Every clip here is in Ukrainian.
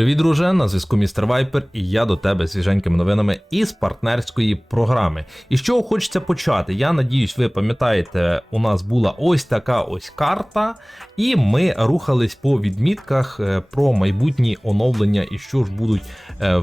Привіт, друже! На зв'язку містер Вайпер, і я до тебе свіженькими новинами із партнерської програми. І з чого хочеться почати? Я надіюсь, ви пам'ятаєте, у нас була ось така ось карта, і ми рухались по відмітках е, про майбутні оновлення і що ж будуть е,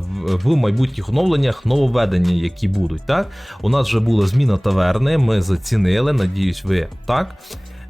в майбутніх оновленнях нововведення, які будуть. Так, у нас вже була зміна таверни, ми зацінили. Надіюсь, ви так.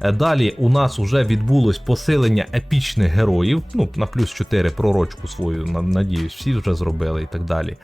Е, Далі у нас вже відбулось посилення епічних героїв. Ну, на плюс 4 пророчку свою, надіюсь, всі вже зробили і так далі.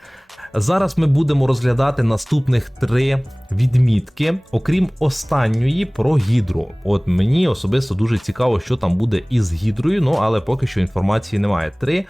Зараз ми будемо розглядати наступних три відмітки, окрім останньої про гідру. От мені особисто дуже цікаво, що там буде із гідрою, ну але поки що інформації немає. Три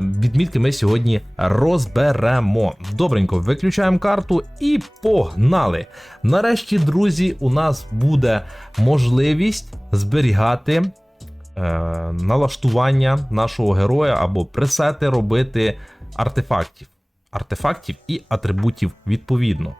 відмітки ми сьогодні розберемо. Добренько, виключаємо карту і погнали. Нарешті, друзі, у нас буде можливість зберігати е, налаштування нашого героя або пресети робити артефактів. Артефактів і атрибутів відповідно.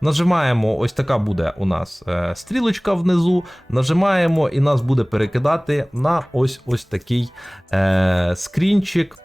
Нажимаємо, ось така буде у нас е, стрілочка внизу. Нажимаємо, і нас буде перекидати на ось ось такий е, скрінчик,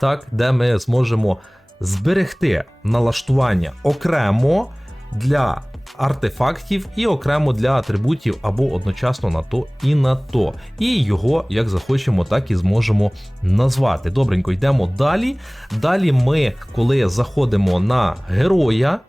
так, де ми зможемо зберегти налаштування окремо для артефактів і окремо для атрибутів або одночасно на то і на то. І його, як захочемо, так і зможемо назвати. Добренько, йдемо далі. Далі ми, коли заходимо на героя,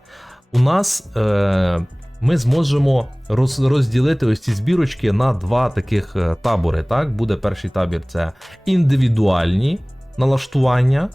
у нас. Е- ми зможемо роз, розділити ось ці збірочки на два таких е, табори. Так, буде перший табір це індивідуальні налаштування.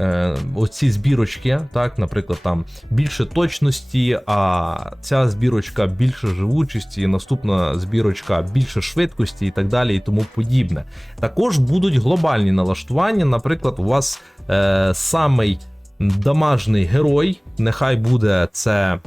Е, оці збірочки, так, наприклад, там більше точності, а ця збірочка більше живучості, наступна збірочка більше швидкості і так далі, і тому подібне. Також будуть глобальні налаштування. Наприклад, у вас е, самий дамажний герой, нехай буде це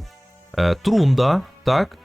е, Трунда, так?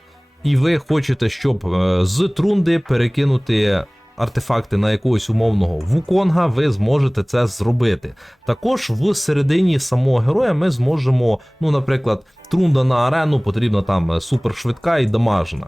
І ви хочете, щоб е, з Трунди перекинути артефакти на якогось умовного вуконга, ви зможете це зробити. Також в середині самого героя ми зможемо, ну, наприклад, Трунда на арену потрібна там е, супершвидка і дамажна.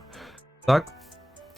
Так?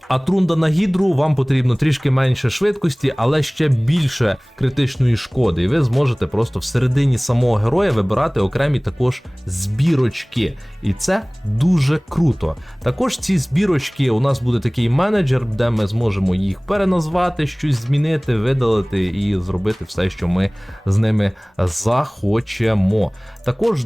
А трунда на гідру вам потрібно трішки менше швидкості, але ще більше критичної шкоди. І ви зможете просто всередині самого героя вибирати окремі також збірочки. І це дуже круто. Також ці збірочки у нас буде такий менеджер, де ми зможемо їх переназвати, щось змінити, видалити і зробити все, що ми з ними захочемо. Також,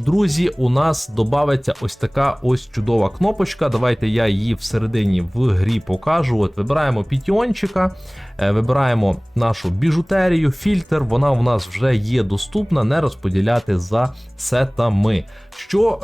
друзі, у нас додається ось така ось чудова кнопочка. Давайте я її всередині в грі покажу. От вибираємо пітіончика, е, вибираємо нашу біжутерію, фільтр. Вона у нас вже є доступна, не розподіляти за сетами. Що,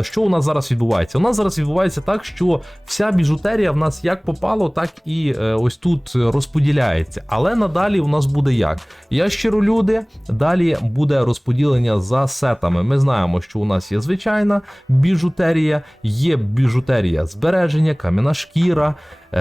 е, що у нас зараз відбувається? У нас зараз відбувається так, що вся біжутерія в нас як попало, так і е, ось тут розподіляється. Але надалі у нас буде як? Ящеролюди, далі буде розподілення за сетами. Ми знаємо, що у нас є звичайна біжутерія, є біжутерія збереження, кам'яна шкіра,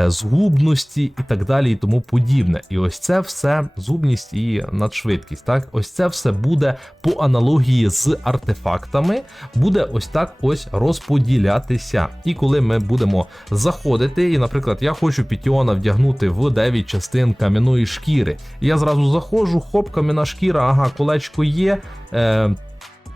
згубності і так далі, і тому подібне. І ось це все згубність і надшвидкість. Так, ось це все буде по аналогії з артефактами, буде ось так ось розподілятися. І коли ми будемо заходити, і, наприклад, я хочу Пітіона вдягнути в 9 частин кам'яної шкіри. Я зразу заходжу, хоп, кам'яна шкіра, ага, колечко є. Е,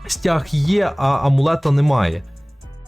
Стяг є, а амулета немає.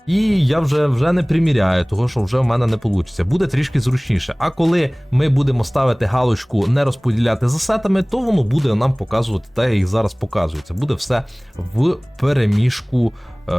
І я вже вже не приміряю, того що вже в мене не вийде. Буде трішки зручніше. А коли ми будемо ставити галочку не розподіляти за сетами, то воно буде нам показувати те, як зараз показується. Буде все в переміжку е,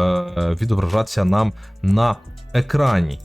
відображатися нам на екрані.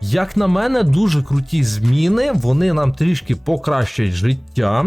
Як на мене, дуже круті зміни, вони нам трішки покращать життя.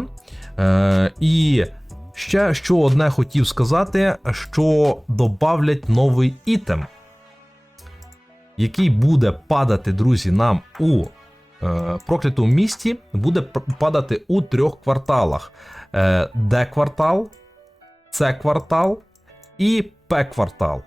Е, і ще що одне хотів сказати, що додавлять новий ітем, який буде падати, друзі, нам у е, проклятому місті, буде падати у трьох кварталах: е, Д квартал, С квартал і П квартал.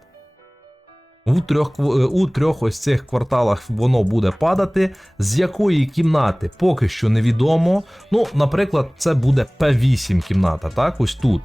У трьох, е, у трьох ось цих кварталах воно буде падати. З якої кімнати поки що невідомо. Ну, наприклад, це буде П8 кімната, так? Ось тут.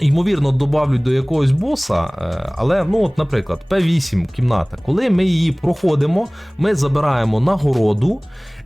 Ймовірно, добавлять до якогось боса, е, але, ну, от, наприклад, П8 кімната. Коли ми її проходимо, ми забираємо нагороду,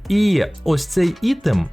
і ось цей ітем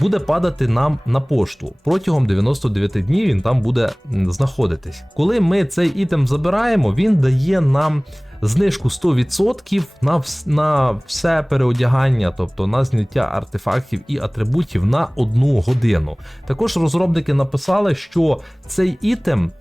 буде падати нам на пошту. Протягом 99 днів він там буде знаходитись. Коли ми цей ітем забираємо, він дає нам знижку 100% на, на все переодягання, тобто на зняття артефактів і атрибутів на одну годину. Також розробники написали, що цей ітем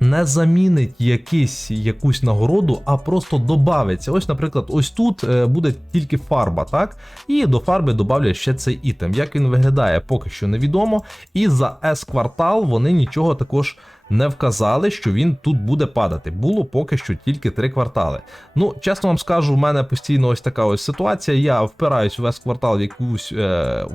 не замінить якийсь, якусь нагороду, а просто добавиться. Ось, наприклад, ось тут е, буде тільки фарба, так? І до фарби додавлять ще цей ітем. Як він виглядає, поки що невідомо. І за S-квартал вони нічого також не вказали, що він тут буде падати. Було поки що тільки три квартали. Ну, чесно вам скажу, в мене постійно ось така ось ситуація. Я впираюсь в S-квартал в якусь, е,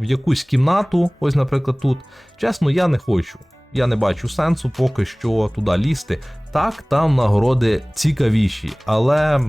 в якусь кімнату, ось, наприклад, тут. Чесно, я не хочу. Я не бачу сенсу поки що туди лізти. Так, там нагороди цікавіші, але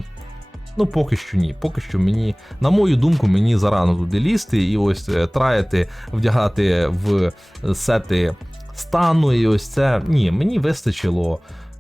ну поки що ні. Поки що мені, на мою думку, мені зарано туди лізти і ось е, траяти, вдягати в сети стану. І ось це. Ні, мені вистачило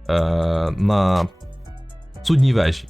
е, на судній вежі.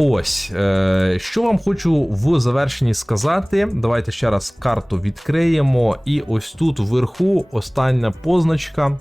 Ось, е, що вам хочу в завершенні сказати. Давайте ще раз карту відкриємо. І ось тут вверху остання позначка.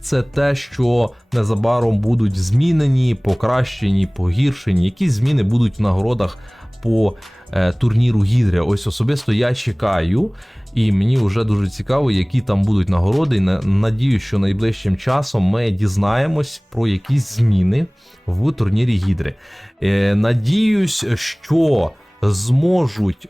Це те, що незабаром будуть змінені, покращені, погіршені. Якісь зміни будуть в нагородах по е, турніру Гідри. Ось особисто я чекаю, і мені вже дуже цікаво, які там будуть нагороди. І на- Надіюсь, що найближчим часом ми дізнаємось про якісь зміни в турнірі Гідри. Е, Надіюсь, що зможуть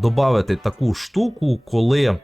додати таку штуку, коли.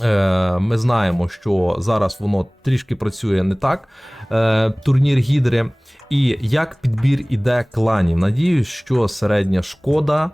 Е, Ми знаємо, що зараз воно трішки працює не так. Е, турнір Гідри. І як підбір іде кланів. Надіюсь, що середня шкода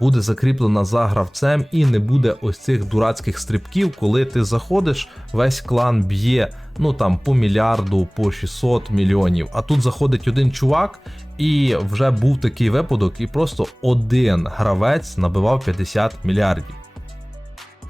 буде закріплена за гравцем і не буде ось цих дурацьких стрибків, коли ти заходиш, весь клан б'є ну там по мільярду, по 600 мільйонів. А тут заходить один чувак, і вже був такий випадок, і просто один гравець набивав 50 мільярдів.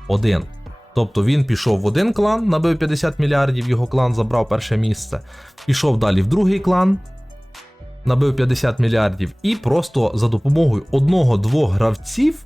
Один. Тобто він пішов в один клан, набив 50 мільярдів, його клан забрав перше місце. Пішов далі в другий клан, набив 50 мільярдів, і просто за допомогою одного-двох гравців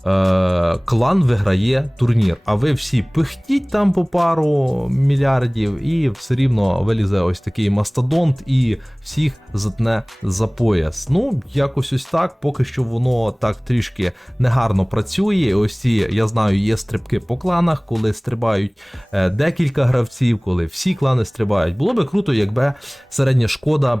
е, клан виграє турнір. А ви всі пихтіть там по пару мільярдів, і все рівно вилізе ось такий мастодонт і всіх затне за пояс. Ну, якось ось так, поки що воно так трішки негарно працює. Ось ці, я знаю, є стрибки по кланах, коли стрибають е, декілька гравців, коли всі клани стрибають. Було би круто, якби середня шкода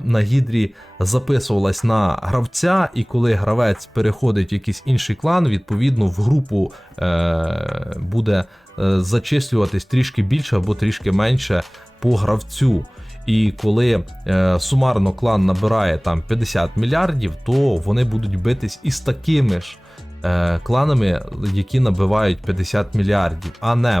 на гідрі записувалась на гравця, і коли гравець переходить в якийсь інший клан, відповідно в групу е, буде е, зачислюватись трішки більше або трішки менше по гравцю. І коли е, сумарно клан набирає там 50 мільярдів, то вони будуть битись із такими ж е, кланами, які набивають 50 мільярдів. А не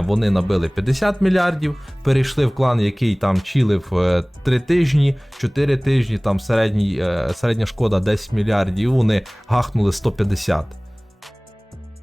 вони набили 50 мільярдів, перейшли в клан, який там чилив е, 3 тижні, 4 тижні, там середній, е, середня шкода 10 мільярдів, і вони гахнули 150.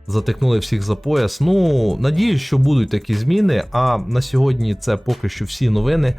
Затикнули всіх за пояс. Ну, надіюсь, що будуть такі зміни. А на сьогодні це поки що всі новини.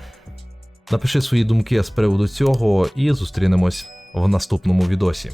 Напиши свої думки з приводу цього і зустрінемось в наступному відосі.